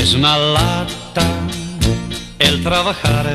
Es una lata el trabajar.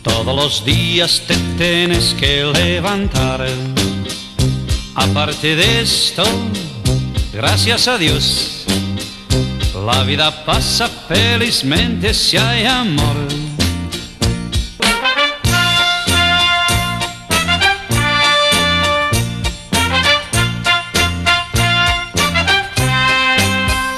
Todos los días te tienes que levantar. Aparte de esto, gracias a Dios, la vida pasa felizmente si hay amor.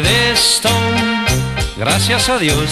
De esto, gracias a Dios,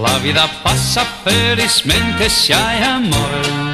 la vida pasa felizmente si hay amor.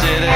city.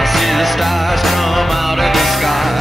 I see the stars come out of the sky.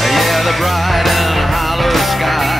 Yeah, the bright and hollow sky.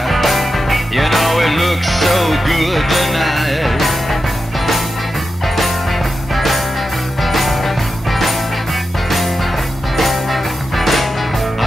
You know it looks so good tonight.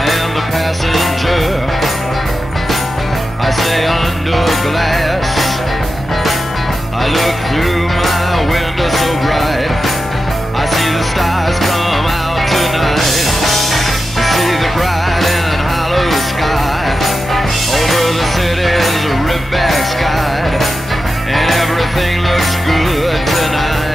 I am the passenger. I stay under glass. I look through